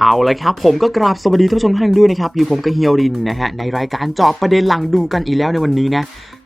เอาละครับ ผมก็กราบสวัสดีท่านผู้ชมท่านด้วยนะครับ อยู่ผมกับเฮียรินนะฮะ ในรายการจอบประเด็นหลังดูกันอีกแล้วในวันนี้นะ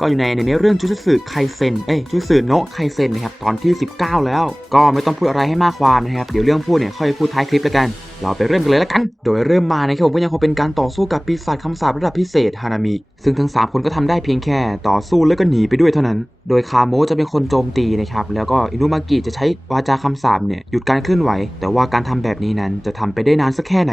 ก็อยู่ในในเรื่องจุดสื่อไคเซนเอ้ยจุดสื่อโนะไคเซนนะครับ ตอนที่ 19 แล้ว ก็ไม่ต้องพูดอะไรให้มากความนะครับ เดี๋ยวเรื่องพูดเนี่ย ค่อยพูดท้ายคลิปแล้วกัน เราไปเริ่มกันเลยแล้วกัน โดยเริ่มมานะครับผมก็ยังคงเป็นการต่อสู้กับปีศาจคำสาประดับพิเศษฮานามิ ซึ่งทั้ง 3 คนก็ทำได้เพียงแค่ต่อสู้แล้วก็หนีไปด้วยเท่านั้น โดยคาโมจะเป็นคนโจมตีนะครับแล้วก็อินุมากิจะใช้วาจาคำสาปเนี่ยหยุดการเคลื่อนไหว แต่ว่าการทำแบบนี้นั้นจะทำไปได้นานสักแค่ไหน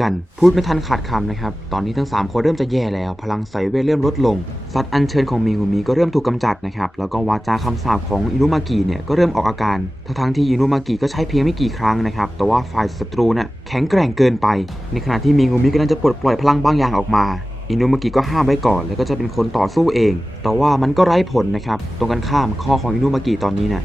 กัน พูดไม่ทันขาดคำนะครับตอนนี้ทั้ง 3 คนเริ่มจะแย่แล้ว พลังไสเวทเริ่มลดลงสัตว์อัญเชิญของมิงุมิก็เริ่มถูกกำจัดนะครับแล้วก็วาจาคำสาปของอินุมากิเนี่ยก็เริ่มออกอาการทั้งที่อินุมากิก็ใช้เพียงไม่กี่ครั้งนะครับแต่ว่าฝ่ายศัตรูน่ะแข็งแกร่งเกินไป ในขณะที่มิงุมิกำลังจะปลดปล่อยพลังบางอย่างออกมาอินุมากิก็ห้ามไว้ก่อน แล้วก็จะเป็นคนต่อสู้เอง แต่ว่ามันก็ไร้ผลนะครับ ตรงกันข้ามข้อของอินุมากิตอนนี้เนี่ย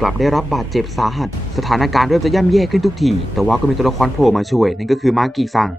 กลับได้รับบาดเจ็บสาหัส สถานการณ์เริ่มจะย่ำแย่ขึ้นทุกที แต่ว่าก็มีตัวละครโผล่มาช่วย นั่นก็คือมากิซัง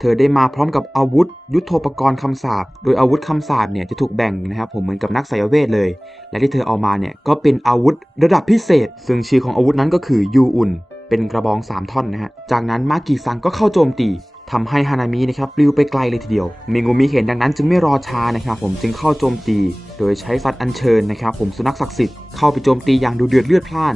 เธอได้มาพร้อมกับอาวุธ ยุทโธปกรณ์คำสาปโดยอาวุธคำสาปเนี่ยจะถูกแบ่งนะครับผมเหมือนกับนักไสยเวทเลย และที่เธอเอามาเนี่ยก็เป็นอาวุธระดับพิเศษ ซึ่งชื่อของอาวุธนั้นก็คือยูอุน เป็นกระบอง 3 ท่อนนะฮะ จากนั้นมากิซังก็เข้าโจมตีทำให้ฮานามินะครับปลิวไปไกลเลยทีเดียว เมงูมิเห็นดังนั้นจึงไม่รอช้านะครับผมจึงเข้าโจมตี โดยใช้สัตว์อัญเชิญนะครับผมสุนัขศักดิ์สิทธิ์เข้าไปโจมตีอย่างดูเดือดเลือดพล่าน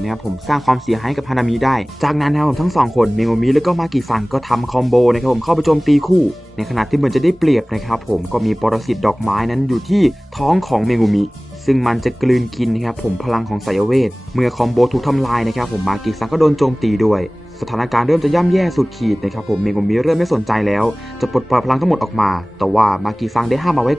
นะครับผมสร้างความเสียหายให้กับฮานามิได้ จากนั้นนะครับผมทั้งสองคนเมงูมิแล้วก็มากิซังก็ทำคอมโบนะครับผมเข้าไปโจมตีคู่ ในขณะที่เหมือนจะได้เปรียบนะครับผมก็มีปรสิตดอกไม้นั้นอยู่ที่ท้องของเมงูมิ ซึ่งมันจะกลืนกินนะครับผมพลังของไสยเวท เมื่อคอมโบถูกทำลายนะครับผมมากิซังก็โดนโจมตีด้วย สถานการณ์เริ่มจะย่ำแย่สุดขีดนะครับผมเมงุมิเริ่มไม่สนใจแล้ว จะปลดปล่อยพลังทั้งหมดออกมา แต่ว่ามากิซังได้ห้ามเอาไว้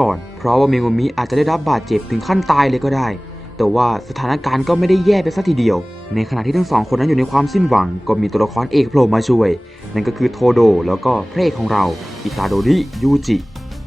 ก่อน เพราะว่าเมงุมิอาจจะได้รับบาดเจ็บถึงขั้นตายเลยก็ได้แต่ว่าสถานการณ์ก็ไม่ได้แย่ไปซะทีเดียว ในขณะที่ทั้งสองคนนั้นอยู่ในความสิ้นหวัง ก็มีตัวละครเอกโผล่มาช่วย นั่นก็คือโทโด แล้วก็พระเอกของเราอิตาโดริยูจิ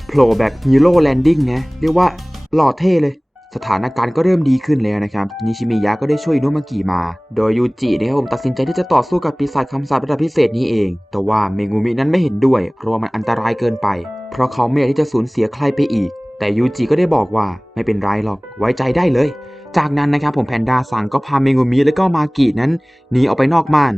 โผล่แบบฮีโร่แลนดิ้งนะเรียกว่าหล่อเท่เลย สถานการณ์ก็เริ่มดีขึ้นแล้วนะครับ นิชิมิยะก็ได้ช่วยอินุมากิมา โดยยูจินะครับผมตัดสินใจที่จะต่อสู้กับปีศาจคำสาประดับพิเศษนี้เอง แต่ว่าเมงูมินั้นไม่เห็นด้วย เพราะว่ามันอันตรายเกินไป เพราะเขาไม่อยากที่จะสูญเสียใครไปอีก แต่ยูจิก็ได้บอกว่าไม่เป็นไรหรอก ไว้ใจได้เลย จากนั้นนะครับผมแพนด้าสั่งก็พาเมงูมิและก็มากินั้นหนีออกไปนอกม่าน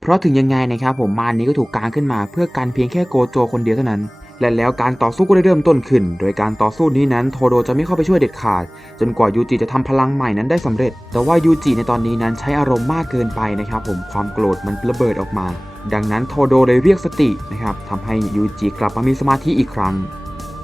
เพราะถึงยังไงนะครับผมม่านนี้ก็ถูกกางขึ้นมา เพื่อกันเพียงแค่โกโจคนเดียวเท่านั้น และแล้วการต่อสู้ก็ได้เริ่มต้นขึ้น โดยการต่อสู้นี้นั้นโทโดจะไม่เข้าไปช่วยเด็ดขาด จนกว่ายูจิจะทำพลังใหม่นั้นได้สำเร็จ แต่ว่ายูจิในตอนนี้นั้นใช้อารมณ์มากเกินไปนะครับผมความโกรธมันระเบิดออกมา ดังนั้นโทโดเลยเรียกสตินะครับทำให้ยูจิกลับมามีสมาธิอีกครั้ง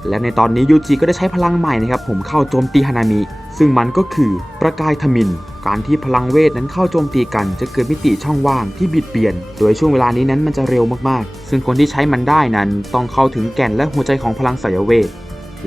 และในตอนนี้ยูจิก็ได้ใช้พลังใหม่นะครับผมเข้าโจมตีฮานามิ ซึ่งมันก็คือประกายทมิน การที่พลังเวทนั้นเข้าโจมตีกันจะเกิดมิติช่องว่างที่บิดเบี้ยน โดยช่วงเวลานี้นั้นมันจะเร็วมากๆ ซึ่งคนที่ใช้มันได้นั้นต้องเข้าถึงแก่นและหัวใจของพลังสายเวท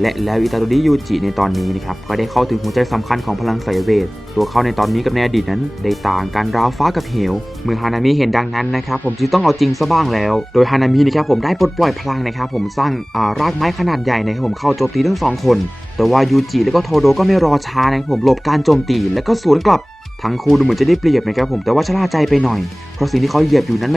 และแล้วอิตาโดริยูจิในตอนนี้นะครับก็ได้เข้าถึงหัวใจสำคัญของพลังไสยเวท ตัวเขาในตอนนี้กับในอดีตนั้น ได้ต่างกันราวฟ้ากับเหว เมื่อฮานามิเห็นดังนั้นนะครับผมจึงต้องเอาจริงซะบ้างแล้ว โดยฮานามินะครับผมได้ปลดปล่อยพลังนะครับผมสร้างอ่ารากไม้ขนาดใหญ่นะครับผมเข้าโจมตีทั้งสองคน แต่ว่ายูจิและก็โทโดก็ไม่รอช้านะครับผมหลบการโจมตี และก็สวนกลับ ทั้งคู่ดูเหมือนจะได้เปรียบนะครับผมแต่ว่าชะล่าใจไปหน่อย เพราะสิ่งที่เขาเหยียบอยู่นั้นไ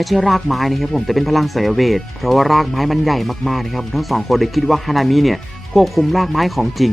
ม่ใช่รากไม้นะครับผมแต่เป็นพลังเสยเวท เพราะว่ารากไม้มันใหญ่มากๆนะครับผมทั้งสองคนเลยคิดว่าฮานามิเนี่ยควบคุมรากไม้ของจริง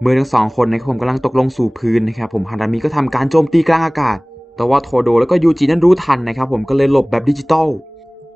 เมื่อทั้งสองคนนะครับผมกำลังตกลงสู่พื้นนะครับผมฮานามิก็ทำการโจมตีกลางอากาศ แต่ว่าโทโดแล้วก็ยูจินั้นรู้ทันนะครับผมก็เลยหลบแบบดิจิตอล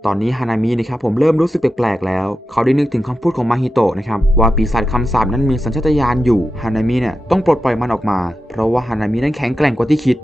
ตอนนี้ฮานามินะครับผมเริ่มรู้สึกแปลกๆแล้ว เขาได้นึกถึงคำพูดของมาฮิโตะนะครับว่าปีศาจคำสาปนั้นมีสัญชาตญาณอยู่ฮานามิเนี่ยต้องปลดปล่อยมันออกมา เพราะว่าฮานามินั้นแข็งแกร่งกว่าที่คิด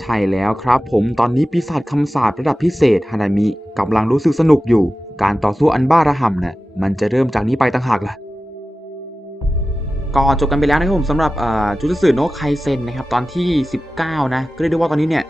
ใช่แล้วครับผมตอนนี้ปีศาจคำสาประดับพิเศษฮานามิกำลังรู้สึกสนุกอยู่ การต่อสู้อันบ้าระห่ำเนี่ยมันจะเริ่มจากนี้ไปต่างหากล่ะก็จบกันไปแล้วนะครับผมสำหรับจูจูสึโนไคเซนนะครับตอนที่ 19 นะก็เรียกได้ว่าตอนนี้เนี่ย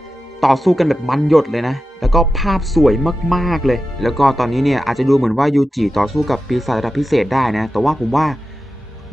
ต่อสู้กันแบบมันหยดเลยนะ ก็ภาพสวยมากๆเลย แล้วก็ตอนนี้เนี่ยอาจจะดูเหมือนว่ายูจิต่อสู้กับปีศาจระดับพิเศษได้นะ แต่ว่าผมว่า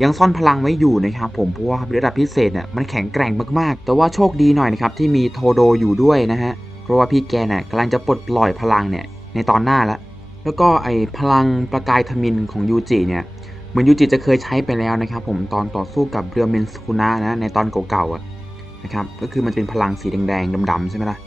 ยังซ่อนพลังไว้อยู่นะครับผมเพราะว่าระดับพิเศษเนี่ยมันแข็งแกร่งมากๆ แต่ว่าโชคดีหน่อยนะครับที่มีโทโดอยู่ด้วยนะฮะเพราะว่าพี่แกเนี่ยกำลังจะปลดปล่อยพลังเนี่ยในตอนหน้าล้วแล้วก็ไอพลังประกายทมินของยูจิเนี่ยเหมือนยูจิจะเคยใช้ไปแล้วนะครับผมตอนต่อสู้กับเรือเมนสคุนะนะในตอนเก่าๆนะครับก็คือมันเป็นพลังสีแดงๆดำๆใช่ไหมล่ะ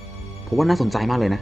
ผมว่าน่าสนใจมากเลยนะ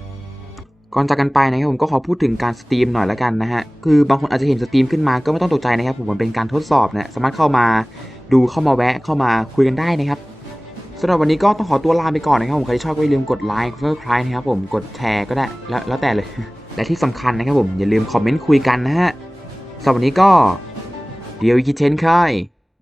ก่อนจากกันไปนะครับผมก็ขอพูดถึงการสตรีมหน่อยละกันนะฮะ คือบางคนอาจจะเห็นสตรีมขึ้นมาก็ไม่ต้องตกใจนะครับผมมันเป็นการทดสอบนะสามารถเข้ามาดูเข้ามาแวะเข้ามาคุยกันได้นะครับสำหรับวันนี้ก็ต้องขอตัวลาไปก่อนนะครับผมใครที่ชอบก็อย่าลืมกดไลค์กด subscribe นะครับผมกดแชร์ก็ได้แล้วแล้วแต่เลย และที่สำคัญนะครับผมอย่าลืมคอมเมนต์คุยกันนะฮะสำหรับวันนี้ก็เดียวอีกเทนค่าย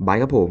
บายครับผม